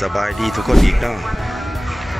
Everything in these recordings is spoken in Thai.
สบายดีทุกคนอีกเนาะ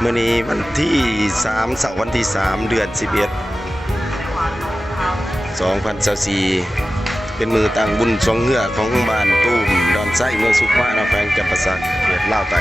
เมื่อนี้วันที่3เสาร์วันที่ 3 เดือน 11 2024เป็นมือตั้งบุญทรงเหือของบ้านตูมดอนไส้เมืองสุขมานะแฟงจำปาสักเขตลาไต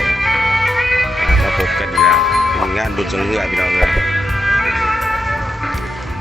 มาพบกันอีกแล้วเป็นงานบุญทรงเหือพี่น้องเลย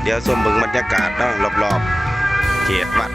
เดี๋ยวชมเบิ่งบรรยากาศเนาะรอบๆเขตวัด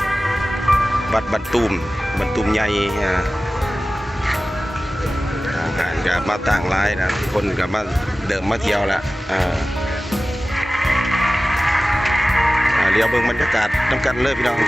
วัดบันตูมบันตูมใหญ่อ่า อาหารก็มาต่างร้ายนะคนก็มาเดิมมาเที่ยวละอ่าเดี๋ยวเบิ่งบรรยากาศน้ำกันเลยพี่น้อง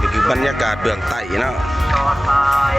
นี่คือบรรยากาศเบื้องใต้เนาะ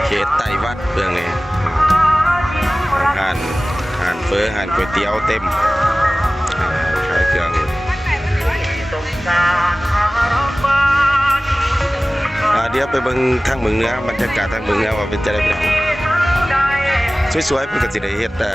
เขตไต้วัดเบื้องนี้อาหารอาหารเฟออาหารก๋วยเตี๋ยวเต็มอ่าขายเครื่องอ่า เดี๋ยวไปเบิ่งทางเมืองเหนือบรรยากาศทางเมืองเหนือว่าเป็นจะได้พี่น้องสวยๆเพิ่นก็สิได้เฮ็ดเอ่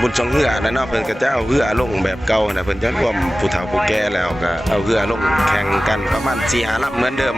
บุญสองเหือนะเนาะเพิ่นก็จะเอาเหือลงแบบเก่านะเพิ่นจะรวมผู้เฒ่าผู้แก่แล้วก็เอาเหือลงแข่งกันประมาณ4 5ลำเหมือนเดิม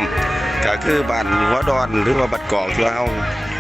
ก็คือบ้านหัวดอนหรือว่าบัดกอกที่ว่าเฮา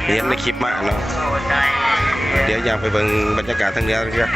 เห็นในคลิปมาเนาะเดี๋ยวอยากไปเบิ่งบรรยากาศทางเหนือกันครับ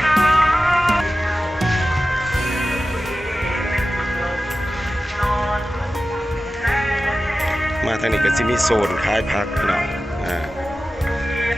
มาทางนี้ก็จะมีโซนขายผักเนาะอ่า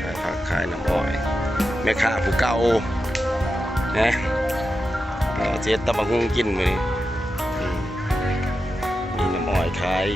ขายผักขายน้ำอ้อยแม่ค้าผู้เก่านะเอาเจ็ดตะบังหุงกินมานี่มีน้ำอ้อยขาย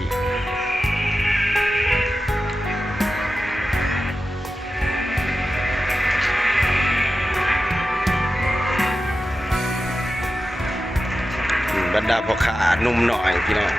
บรรดาพ่อค้าหนุ่มหน่อยพี่น้อง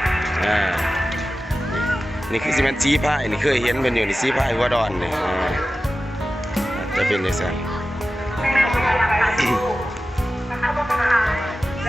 อ่า นี่คือซีเมนต์ซีพายนี่เคยเห็นเป็นอยู่นี่ซีพายหัวดอนนี่จะเป็นยังไง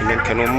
เป็นขนม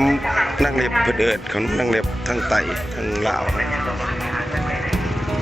นั่งเล็บเพื่อเอิดขนมนั่งเล็บทั้งไตทั้งลาว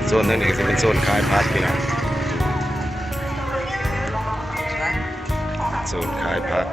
โซนทางนี้ก็จะเป็นโซนขายพัดพี่น้องโซนขายพัด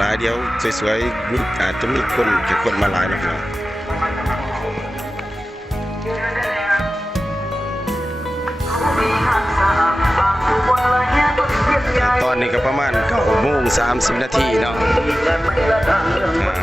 อาหารกระไรเดียวสวยๆมีอาจจะมีคนแค่คนมาหลายนะครับตอนนี้ก็ประมาณ9โมง30นาทีเนาะอ่า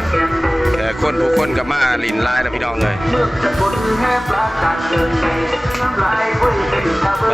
แต่คนผู้คนก็มาลินลายนะพี่น้องเลย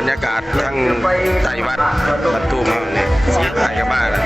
รรยากาศทั้งไต้หวัดบัดตูมเนี่ยสีพายก็มาแล้ว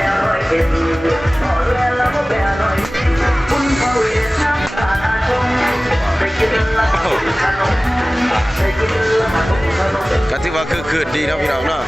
ก็ถือว่าคือคืนดีนะพี่น้องเนาะ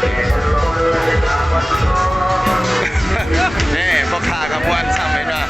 แน่พ่อค้ากับวันซ้ำเลยนะ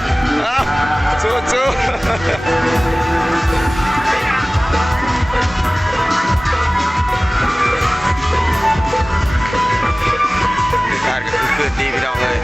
เอ้าสู้สู้ คืนดีพี่น้องเลย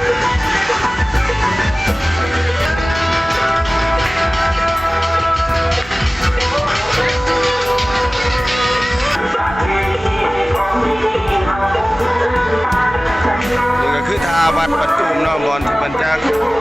นี่ก็คือทาวัดประตูมนาะบอลที่มันจะ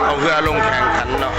เอาเรือลงแข่งขันเนาะ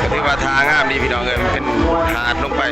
ก็ที่ว่าทางามดีพี่น้องเอ้ยมันเป็นหาดลงไป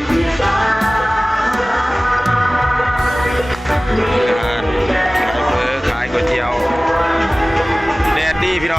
หาด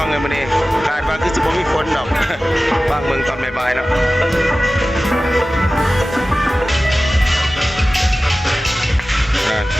องเอ้ยมื้อนี้คาดว่าคือสิบมีฝนดอกบ้างเมืองตอนบ่ายๆเนาะ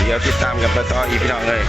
เดี๋ยวติดตามกันไปต่ออีพี่น้องเอ้ย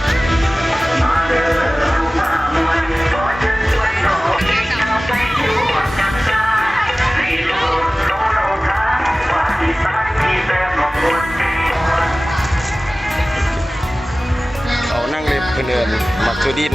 เขานั่งเล็บเพื่อนเอินมักชูดิน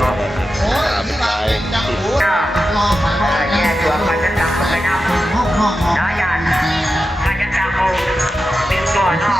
ตามตายแยกตัวมันจะจับไปนะน้อยยันมันจะจับเอาเป็นก่อนเนาะ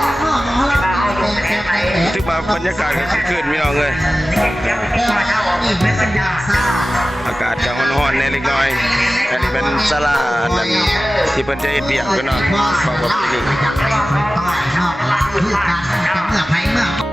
มาเอาลงไปไหนถึงมาบรรยากาศก็คือคืนพี่น้องเลยยังมีก่อาะบอกเป็นปัญญาอากาศจะร้อนๆในเล็กน้อย อันนี้เป็นศาลานั่นที่เพิ่นจะเฮ็ดเบียกกันเนาะบอกว่าปีนี้จากไปต่อยนอกหลังคือการจะเมื่อไผเมื่อ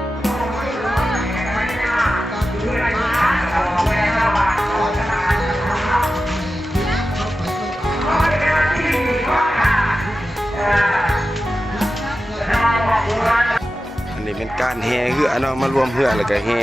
การแห่เหือเนาะมารวมเหือแล้วก็แห่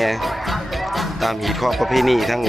ตามหีข้อประเพณีทั้ง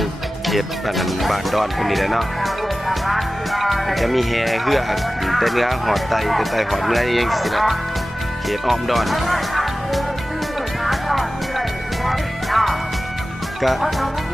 เขตบ้านนั้นบ้านดอนคนนี้แหละเนาะจะมีแห่เหือแต่เนื้อหอดไตแต่ไตหอดเนื้อเองสิละเขตอ้อมดอนก็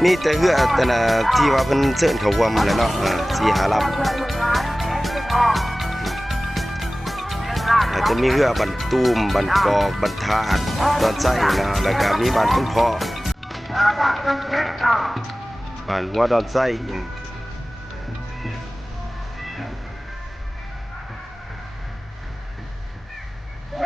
มีแต่เหือแต่นะที่ว่าเพิ่นเชิญเขาวมแล้วเนาะสีหาลำ จะมีเหือบันตูมบันกอกบันทาดดอนไส้นะแล้วก็มีบันพุ่งพ่อบันหัวดอนไส้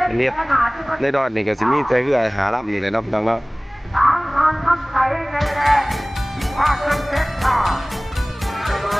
อันนี้ในดอนนี่ก็สิมีแต่เหือหาลับนี่เลยเนาะพี่น้องเนาะ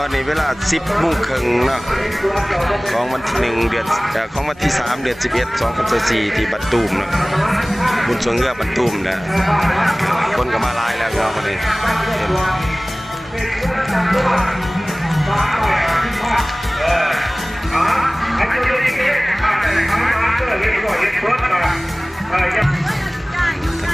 อนนี้เวลา 10โมงครึ่งเนาะของวันที่1เดือนเอ่อของวันที่3เดือน11 2024ที่บัดตูมเนาะบุญสวงเงือบัดตูมนะคนก็มาลายแล้วเนาะวันนี้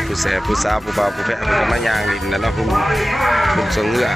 ผู้แสบผู้สาวผู้บ่าวผู้แพะเพิ่นก็มายางลินนะเนาะคุณบุญสงเงือ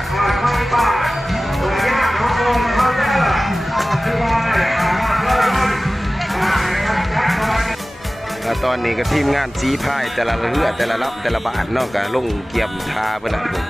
ตอนนี้ก็ทีมงานสีพายแต่ละเรือแต่ละรับแต่ละบาทเนาะก็ลงเกียมทาเพิ่นน่ะผม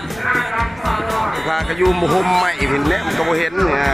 พาก็อยู่ห่มใหม่เห็นแหนมก็บ่เห็นเนี่ย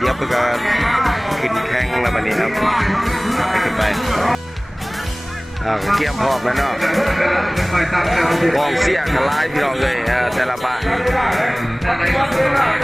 เดี๋ยวเพิ่นก็ขึ้นแข่งแล้วบัดนี้ครับไปขึ้นไปอ่าเกี่ยมพร้อมแล้วเนาะกองเสียก็หลายพี่น้องเลยเออแต่ละบ้าน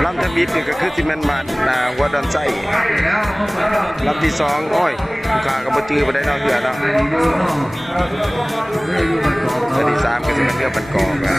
ลำทมิดนี่ก็คือที่แม่นบ้านอ่าวัดดอนไส้ลำที่สองโอ้ยลูกค้าก็บ่จื้อบ่ได้เนาะเหือเนาะลำที่สามก็สิเป็นเรือบันกอกอะ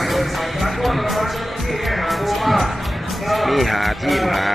มีหาทีมหา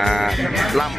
ล่ำ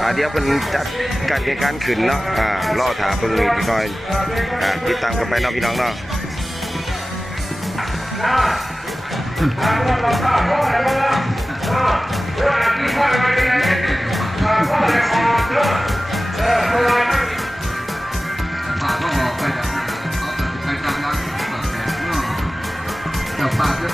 อ่าเดี๋ยวเป็นจัดการแข่งขันขึ้นเนาะอ่ารอถาเพิ่งอีกหน่อยอ่าติดตามกันไปเนาะพี่น้องเนาะ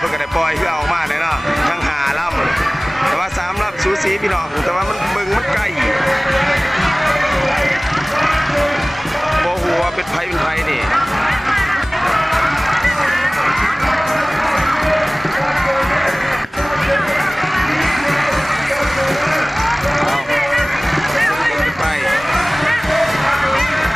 เพิ่นก็ได้ปล่อยเพื่อเอามาเลยเน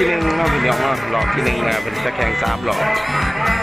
ที่หนึ่งเนาะพี่น้องเนาะรอบที่หนึ่งนะเป็นตะแขงสามรอบ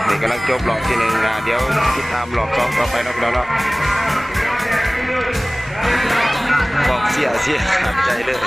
นี่กำลังจบรอบที่หนึ่งนะเดี๋ยวติดตามรอบสองต่อไปนะพี่น้องเนาะบอกเสียเสียขาดใจเลย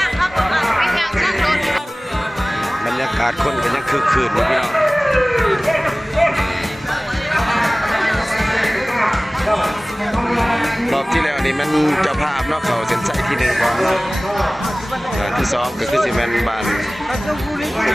บรรยากาศคนก็ยังคือคืนอยู่พี่น้องรอบที่แล้วนี่มันเจ้าภาพเนาะเขาเส้นใส่ที่หนึ่งก่อน ที่สองก็คือสิแมันบาน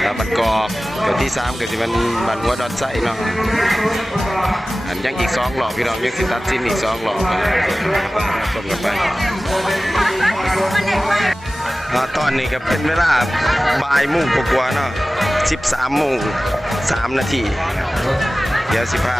อ่าบันกอกเดี๋ยวที่สามก็สิแมันบานหัวดอนไส้เนาะอันยังอีกสองหลอกพี่น้องยังสิตัดสินอีกสองหลอกอ่าชมกันไปตอนนี้ก็เป็นเวลาบ่ายโมงกว่าเนาะ13โมง3นาที เดี๋ยวสิพา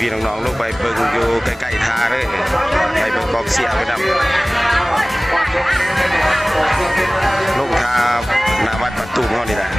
พี่ๆน้องๆลงไปเบิ่งอยู่ใกล้ๆท่าเลยไปเบิ่งกองเสียไปนำลงท่าหน้าวัดประตูเขานี่แหละ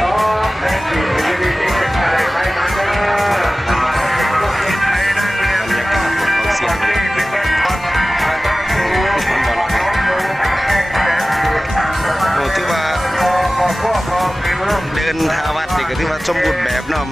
นทาวัดนี่ก็ก็ถือว่าสมบูรณ์แบบเนาะ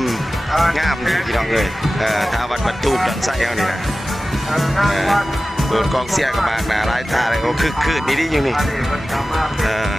งามดีพี่น้องเอ้ยเอ่อทาวัดประตูดันไส้เฮานี่นะเออโดนกองเสียกับมากหนาลายตาเลยโอ้คือคืนนี่ดิอยู่นี่เออ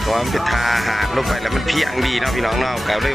เพราะว่ามันเป็นทาหาดลงไปแล้วมันเพียงดีเนาะพี่น้องเนาะก็เลย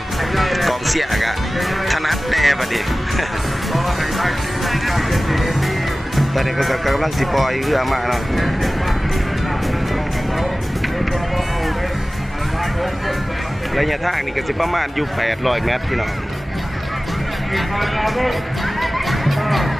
กองเสียกะถนัดแน่บัดนี้ตอนนี้ก็กำลังสิปล่อยเรือมาเนาะ ระยะทางนี่ก็สิประมาณอยู่800เมตรพี่น้อง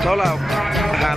เราเรา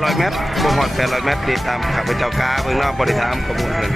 500เมตรบ่ฮอด800เมตรนี่ตามข้าพเจ้ากาเบิ่งนาะบ่ได้ถามข้อมูลเพิ่น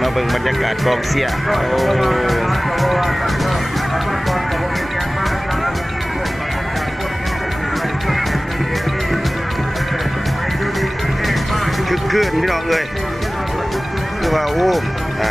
มาเบิ่งบรรยากาศกองเสียโอ้คึกคืนพี่น้องเอ้ยคือว่าโอ้อ่า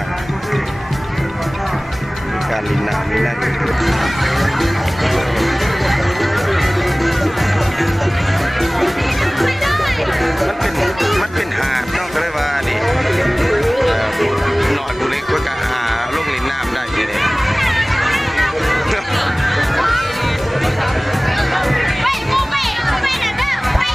การลินน้ำนี่นะมัน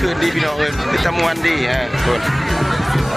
คือคืนดีพี่น้องเอ้ยเป็นตะมวนดีฮะคน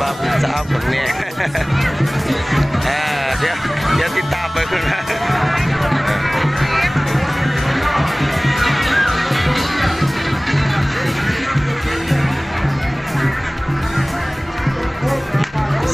บ้าผู้สาวคนนี้อ่าเดี๋ยวเดี๋ยวติดตามไปคุณนะ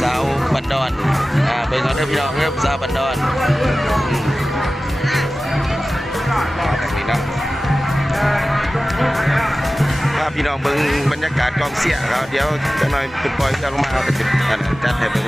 สาวบันดอน อ่าเบิ่งเอาเด้อพี่น้องเด้อสาวบันดอน พี่น้องเบิ่งบรรยากาศกองเสียครับเดี๋ยวจะหน่อยเป็นปล่อยจะลงมาเอาไปติดอันจัดให้เบิ่ง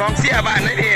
กองเสียบ้านไหนดี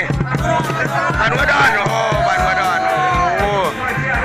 บ้านหัวดอนโอ้บ้านหัวดอนโอ้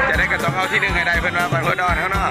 จะได้ก็ต้องเอาที่หนึ่งให้ได้เพิ่อนว่าบ้านหัวดอนเขาเนอ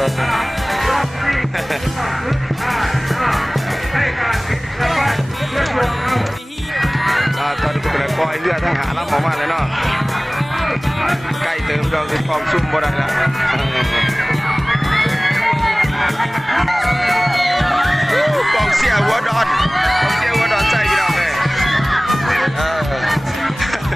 ออ่าตอนนี้ก็เป็นปล่อยเรือทหารรับออกมาเลยเนาะ ใกล้เติมดอกสิกองซุ่มบ่ได้ล้วกองเสียหัวดอนกองเสียหัวดอนใจพี่น้องเลย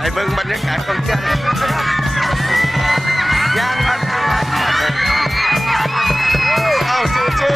ไอ้เบิ่งบรรยากาศกองเสียย่างครับเอาสู้สู้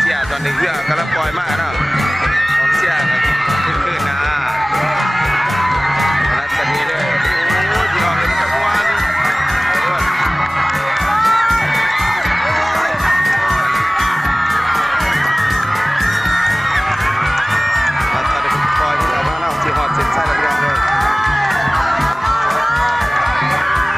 เสียตอนนี้เรือกำลังปล่อยมากนะก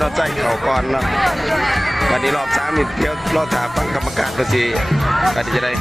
ทั้งบันวัดเอาใจเขาก่อนเนาะวันนี้รอบสามนี่เดี๋ยวรอบถามฟังกรรมการก็สิก็จะได้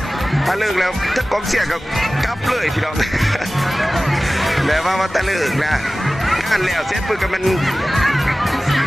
ถ้าเลิกแล้วถ้ากองเสียก็กลับเลยพี่น้องแล้วว่าว่าถ้าเลิกนะงานแล้วเสร็จปุ๊บก็มัน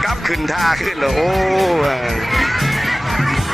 กลับขึ้นท่าขึ้นเลยโอ้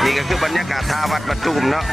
นี่ก็คือบรรยากาศท่าวัดประตูมเนาะ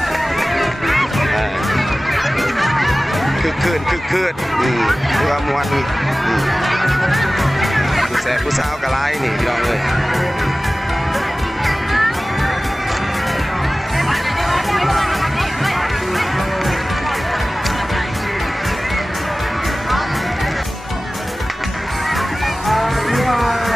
คือคืนคือคืนอืมความวนอืม แสบผู้สาวกะไลายนี่พี่น้องเลย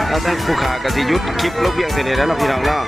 แล้วท่านผู้ขากสิยุทธคลิปลบเบี้ยงเสน่ห์แล้วพี่น้องเนาะ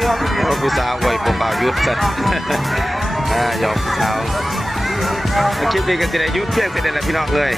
เพราะผู้สาวไหว้เปล่ายุทธสัตว์หยอกผู้สาว คลิปนี้ก็จะได้ยุดเพียงแต่เดียวแหละพี่น้องเลย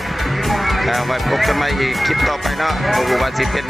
อ่าไว้พบกันใหม่อีกคลิปต่อไปเนาะโอ้โหว่าสิเป็น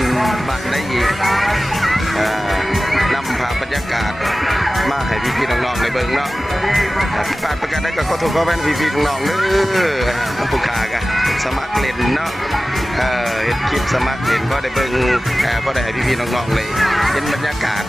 บ้านได้อีก นำพาบรรยากาศมาให้พี่ๆน้องๆในเบิงเนาะอ่าผ่านประกันได้ก็ขอโทษขอแฟนพี่ๆน้องๆเด้อน้ำผู้ขากันสมัครเล่นเนาะเอ่อเฮ็ดคลิปสมัครเล่นพอได้เบิงเอ่อพอได้ให้พี่ๆน้องๆเลยเห็นบรรยากาศ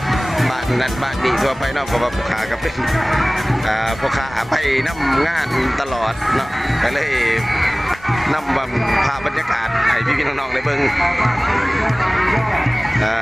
บ้านนั้นบ้านนี้ทั่วไปเนาะเพราะว่าผู้ขาก็เป็นอ่าพ่อค้าไปนำงานตลอดเนาะก็เลยนำบบภาพบรรยากาศให้พี่ๆน้องๆได้เบิงอ่า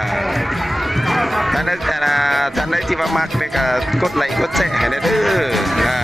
ท่านใดแต่ละท่านใดที่ว่ามักเนี่ยก็กดไลค์กดแชร์ให้ได้เด้ออ่า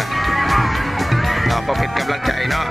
เอาพอเป็นกำลังใจเนาะ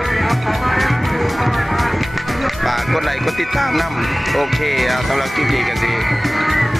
ฝากกดไลค์กดติดตามนํโอเคเอาสำหรับคลิปนี้กันสิ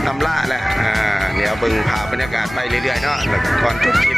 ตำล่าแหละอ่าเดี๋ยวเบิ่งภาพบรรยากาศไปเรื่อยๆเนาะแล้วก่อนจบคลิป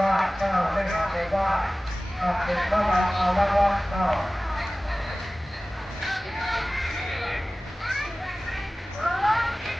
บ้านเจ้าเลขาในบ้านนักเป็นบ้านเอาและวัดเจ้า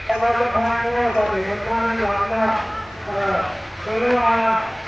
เอาละวัดทางว่าตอนนี้มันมาหลังนะเออคือว่า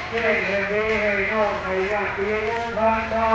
เย่เรีย่เย่โน่ไอ้ยาตีโน่บ้านเจ้า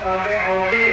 เออได้เอาดี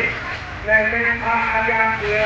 และเป็นพระอาจารย์เสือ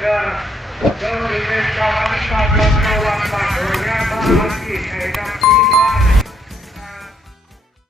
เออเจ้าเป็นเจ้าอธิการบดีวันบัตรโดยยาบ้านที่ให้กับที่บ้าน